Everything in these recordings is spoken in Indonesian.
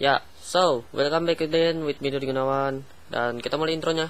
Ya, so, welcome back again with me Dodi Gunawan Dan kita mulai intronya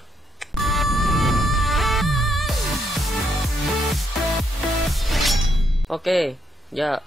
Oke, ya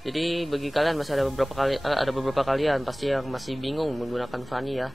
Jadi bagi kalian masih ada beberapa kali eh, ada beberapa kalian pasti yang masih bingung menggunakan Fanny ya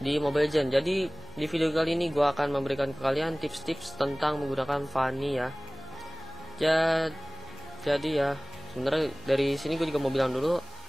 di Mobile Legends. Jadi di video kali ini gua akan memberikan ke kalian tips-tips tentang menggunakan Fanny ya. Ya jadi ya sebenarnya dari sini gue juga mau bilang dulu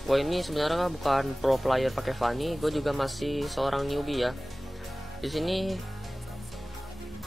gue ini sebenarnya bukan pro player pakai Fanny gue juga masih seorang newbie ya. Di sini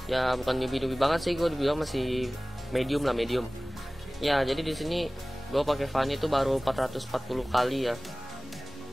ya bukan newbie newbie banget sih gue dibilang masih medium lah medium. Ya jadi di sini gue pakai Fanny itu baru 440 kali ya.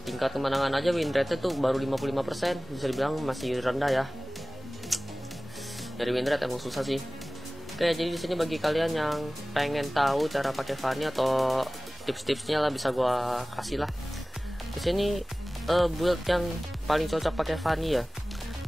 Tingkat kemenangan aja win rate tuh baru 55% bisa dibilang masih rendah ya. Dari win rate emang susah sih. Oke jadi di sini bagi kalian yang pengen tahu cara pakai Fanny atau tips-tipsnya lah bisa gua kasih lah. Di sini uh, build yang paling cocok pakai Fanny ya.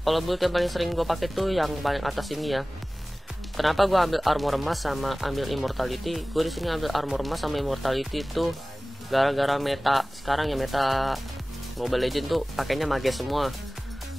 Kalau build yang paling sering gue pakai tuh yang paling atas ini ya. Kenapa gue ambil armor emas sama ambil immortality? Gue di sini ambil armor emas sama immortality itu gara-gara meta sekarang ya meta Mobile Legend tuh pakainya mage semua.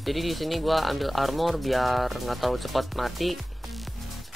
Jadi di sini gue ambil armor biar nggak tahu cepat mati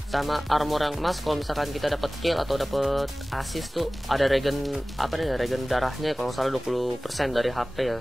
sama armor yang emas. Kalau misalkan kita dapat kill atau dapat assist tuh ada regen apa nih regen darahnya kalau salah 20% dari HP ya.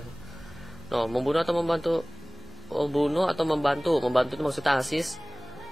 No membunuh atau membantu membunuh atau membantu? Membantu itu maksudnya assist.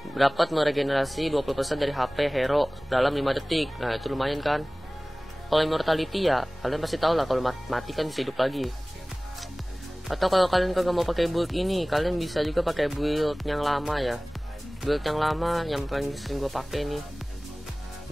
Dapat meregenerasi 20% dari HP hero dalam 5 detik. Nah itu lumayan kan? Kalau immortality ya kalian pasti tahu lah kalau mati kan bisa hidup lagi. Atau kalau kalian kagak mau pakai build ini kalian bisa juga pakai build yang lama ya build yang lama yang paling sering gue pakai nih.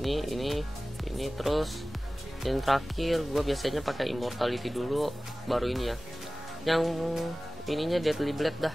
Ini ini ini terus. Yang terakhir gue biasanya pakai immortality dulu baru ini ya. Yang ininya deadly blade dah.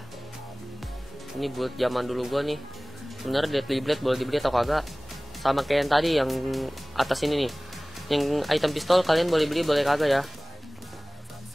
Ini buat zaman dulu gue nih. Sebenarnya deadly blade boleh dibeli atau kagak? Sama kayak yang tadi yang atas ini nih. Yang item pistol kalian boleh beli boleh kagak ya?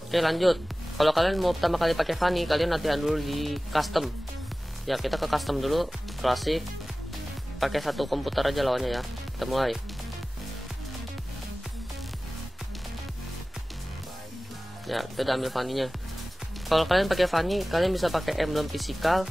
Oke lanjut. Kalau kalian mau pertama kali pakai Fanny kalian latihan dulu di custom ya kita ke custom dulu klasik. Pakai satu komputer aja lawannya ya. Kita mulai. Ya kita udah ambil Fanny-nya kalau kalian pakai Fanny kalian bisa pakai emblem fisikal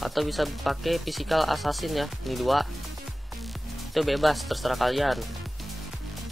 atau bisa pakai fisikal assassin ya. Ini dua. Itu bebas terserah kalian.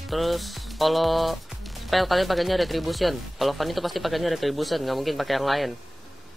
Terus kalau spell kalian pakainya retribution. Kalau Fanny itu pasti pakainya retribution nggak mungkin pakai yang lain.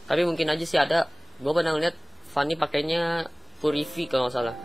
Tapi mungkin aja sih ada gue pernah lihat Fanny pakainya Purifi kalau nggak salah.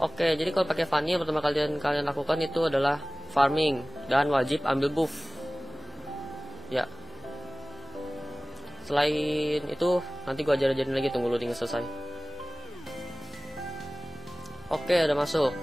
Oke jadi kalau pakai Fanny yang pertama kalian kalian lakukan itu adalah farming dan wajib ambil buff. Ya. Selain itu nanti gue ajar-ajarin lagi tunggu loading selesai. Oke udah masuk.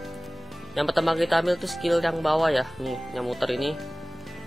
Yang pertama kita ambil tuh skill yang bawah ya nih yang muter ini.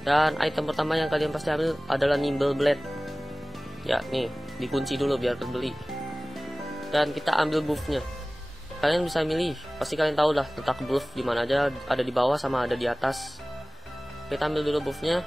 Dan item pertama yang kalian pasti ambil adalah nimble blade. Ya nih dikunci dulu biar terbeli dan kita ambil buffnya kalian bisa milih. Pasti kalian tahu lah letak buff di mana aja ada di bawah sama ada di atas. Kita ambil dulu buffnya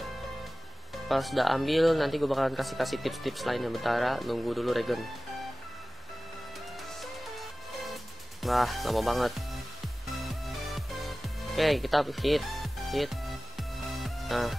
pas udah ambil nanti gue bakalan kasih kasih tips-tips lainnya betara nunggu dulu regen wah lama banget. Oke kita hit hit. Nah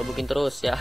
kebukin terus ya.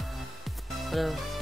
Aduh.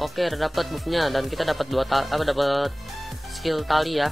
Oke, udah dapat buffnya dan kita dapat dua apa dapat skill tali ya.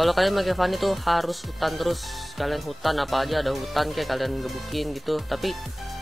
Kalau kalian pakai Fanny tuh harus hutan terus. Kalian hutan apa aja ada hutan kayak kalian gebukin gitu. Tapi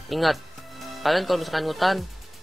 ingat, kalian kalau misalkan hutan,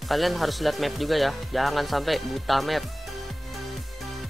kalian harus lihat map juga ya. Jangan sampai buta map.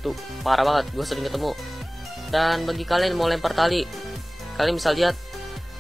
Tuh, parah banget. Gue sering ketemu. Dan bagi kalian mau lempar tali, kalian bisa lihat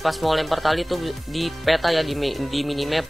pas mau lempar tali tuh di peta ya di, di minimap.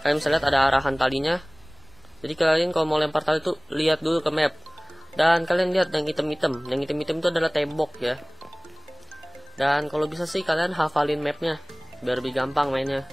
Kalian bisa lihat ada arahan talinya jadi kalian kalau mau lempar tali itu lihat dulu ke map. Dan kalian lihat yang item-item yang item-item itu adalah tembok ya. Dan kalau bisa sih kalian hafalin mapnya biar lebih gampang mainnya.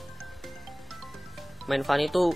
Main fun itu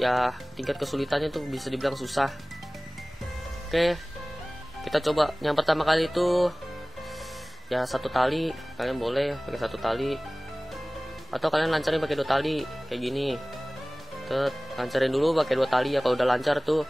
ya tingkat kesulitannya tuh bisa dibilang susah. Oke kita coba. Yang pertama kali itu ya satu tali. Kalian boleh pakai satu tali. Atau kalian lancarin pakai dua tali kayak gini Tet, lancarin dulu pakai dua tali ya. Kalau udah lancar tuh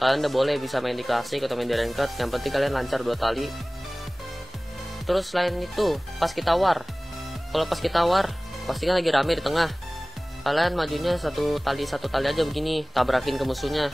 kalian udah boleh bisa main di klasik atau main di ranked. Yang penting kalian lancar dua tali. Terus selain itu pas kita war. Kalau pas kita war pasti kan lagi rame di tengah. Kalian majunya satu tali satu tali aja begini tabrakin ke musuhnya.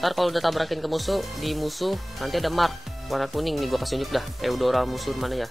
Ntar kalau udah tabrakin ke musuh di musuh nanti ada mark. Warna kuning nih gua kasih unjuk dah. Eudora musuh mana ya?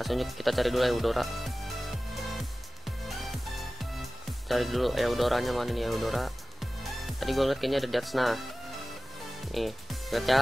Kasih unjuk kita cari dulu Eudora cari dulu Eudoranya mana nih Eudora. Tadi gue liat kayaknya ada Deathsna nih lihat ya.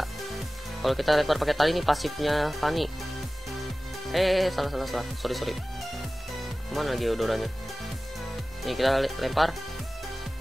Kalau kita lempar pakai tali ini pasifnya Fanny eh salah salah salah. Sorry sorry. Mana lagi Eudoranya nih kita lempar.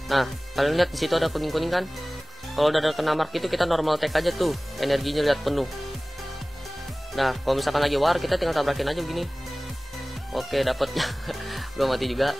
Nah kalian lihat di situ ada kuning kuning kan? Kalau udah ada kena mark itu kita normal tag aja tuh. Energinya lihat penuh. Nah kalau misalkan lagi war kita tinggal tabrakin aja begini. Oke dapetnya. Gue mati juga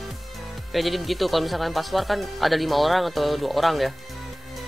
Oke jadi begitu kalau misalkan pas war kan ada lima orang atau dua orang ya.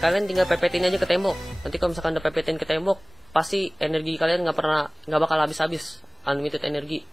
Kalian tinggal pepetin aja ke tembok. Nanti kalau misalkan udah pepetin ke tembok pasti energi kalian nggak pernah nggak bakal habis-habis. Unlimited energi.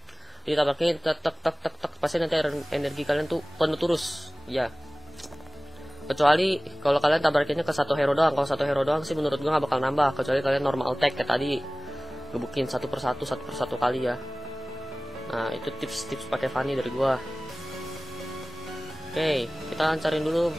Jadi tabraknya tek tek tek tek tek pasti nanti energi kalian tuh penuh terus. Ya. Kecuali kalau kalian tabrakinnya ke satu hero doang. Kalau satu hero doang sih menurut gua nggak bakal nambah. Kecuali kalian normal attack kayak tadi. Gebukin satu persatu satu persatu kali ya. Nah itu tips-tips pakai Fanny dari gua Oke, kita lancarin dulu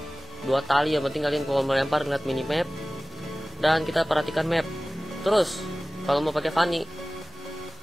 dua tali. Yang penting kalian kalau melempar ngeliat minimap. Dan kita perhatikan map. Terus kalau mau pakai Fanny,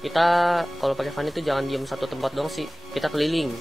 kita kalau pakai Fanny itu jangan diem satu tempat dong sih, kita keliling.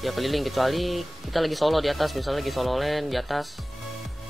Ya keliling. Kecuali kita lagi solo di atas, misalnya lagi solo land di atas,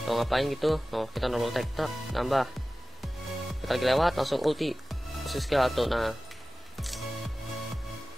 mau ngapain gitu, oh kita normal tag, tak? Nambah. Kita lagi lewat langsung ulti, skill atau nah.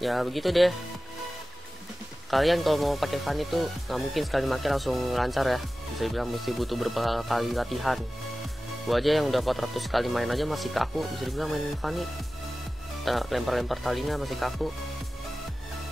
Ya begitu deh kalian kalau mau pakai fan itu nggak mungkin sekali pakai langsung lancar ya. Bisa bilang mesti butuh beberapa kali latihan. Gua aja yang udah 400 kali main aja masih kaku. Bisa dibilang main uh, lempar-lempar talinya masih kaku.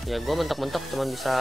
Ya gue mentok-mentok cuman bisa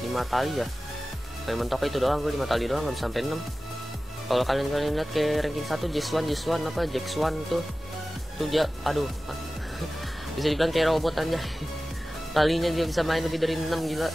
5 tali ya. Main mentok itu doang gue 5 tali doang nggak sampai 6 kalau kalian kalian lihat kayak ranking 1 J1 J1 apa Jax1 tuh tuh dia aduh. Bisa dibilang kayak robot aja talinya dia bisa main lebih dari 6 gila.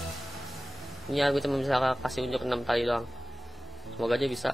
Ya gue cuma bisa kasih unjuk 6 tali doang. Semoga aja bisa.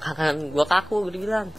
Kan gue kaku gue dibilang.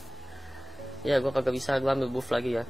Ya gue kagak bisa gue ambil buff lagi ya.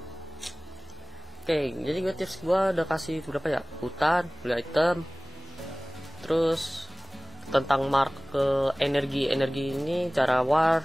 Oke jadi gue tips gue udah kasih berapa ya? Hutan beli item. Terus tentang mark ke energi energi ini cara war.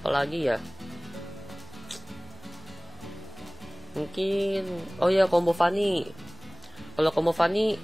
Apalagi ya? Mungkin oh ya combo Fanny kalau combo Fanny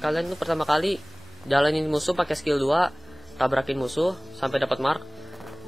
kalian tuh pertama kali jalanin musuh pakai skill 2 tabrakin musuh sampai dapat mark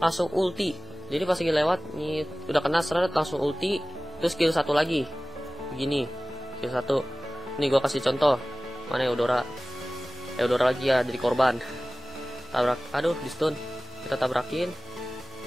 langsung ulti. Jadi pas lagi lewat nih udah kena seret langsung ulti terus skill satu lagi. Begini skill satu. Nih gua kasih contoh. Mana Eudora? Eudora lagi ya dari korban. Tabrak aduh di stun. Kita tabrakin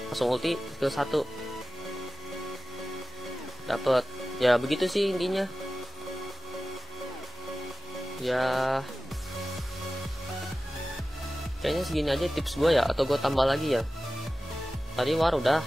langsung ulti skill satu. Dapat ya begitu sih intinya ya. Kayaknya segini aja tips gue ya atau gue tambah lagi ya. Tadi war udah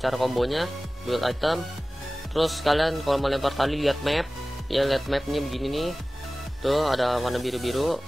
cara kombonya build item. Terus kalian kalau mau lempar tali lihat map. Ya lihat mapnya begini nih. Tuh ada warna biru-biru.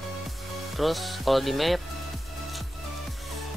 Terus kalau di map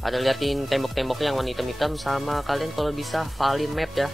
ada liatin tembok-tembok yang warna hitam-hitam. Sama kalian kalau bisa hafalin map ya.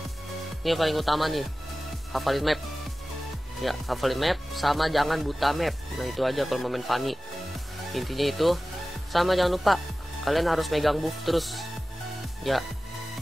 Ini yang paling utama nih hafalin map ya hafalin map sama jangan buta map. Nah itu aja kalau main Fanny intinya itu sama jangan lupa kalian harus megang buff terus. Ya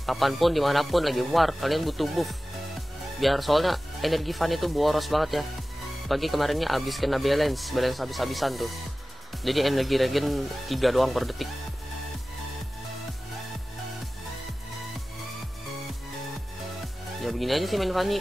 kapan pun di mana pun lagi war kalian butuh buff. Biar soalnya energi Fanny itu boros banget ya. Pagi kemarinnya habis kena balance balance habis-habisan tuh. Jadi energi regen 3 doang per detik. Ya begini aja sih main Fanny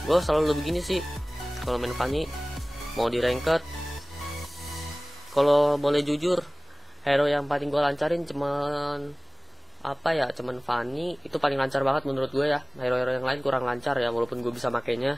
gue selalu begini sih kalau main Fanny mau di ranked kalau boleh jujur hero yang paling gue lancarin cuman apa ya cuman Fanny itu paling lancar banget menurut gue ya. Hero-hero yang lain kurang lancar ya walaupun gue bisa makainya.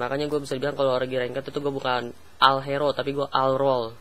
Makanya gue bisa bilang kalau lagi ranked itu gue bukan all hero tapi gue all roll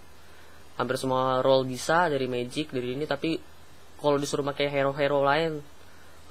hampir semua roll bisa dari magic dari ini tapi kalau disuruh pakai hero-hero lain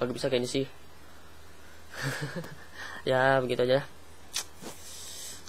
gak bisa kayaknya sih. Ya begitu aja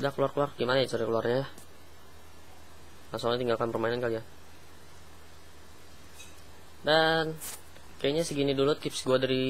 udah keluar keluar gimana ya cari keluarnya nah, soalnya tinggalkan permainan kali ya. Dan kayaknya segini dulu tips gue dari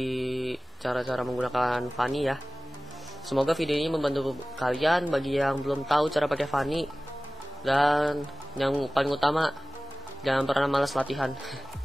cara-cara menggunakan Fanny ya. Semoga video ini membantu kalian bagi yang belum tahu cara pakai Fanny dan yang paling utama jangan pernah malas latihan.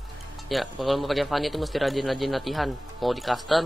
Ya kalau mau pakai Fanny itu mesti rajin-rajin latihan. Mau di custom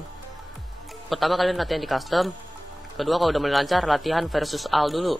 pertama kalian latihan di custom kedua kalau udah mulai lancar latihan versus al dulu.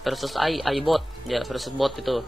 Versus i i bot. Ya versus bot itu.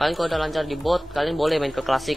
Kalian kalau udah lancar di bot kalian boleh main ke klasik.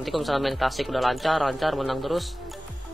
Nanti kalau misalnya main klasik udah lancar lancar menang terus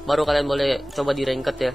baru kalian boleh coba di ranked ya.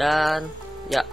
Dan ya.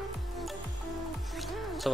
So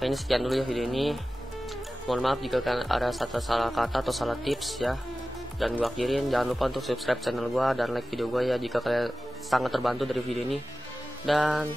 kayaknya sekian dulu ya video ini. Mohon maaf jika ada satu salah kata atau salah tips ya. Dan gua akhirin. Jangan lupa untuk subscribe channel gua dan like video gua ya jika kalian sangat terbantu dari video ini dan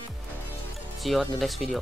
see you on the next video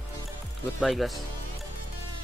goodbye guys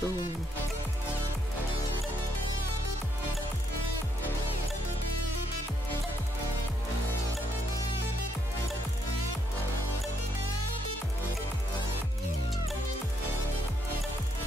Boom.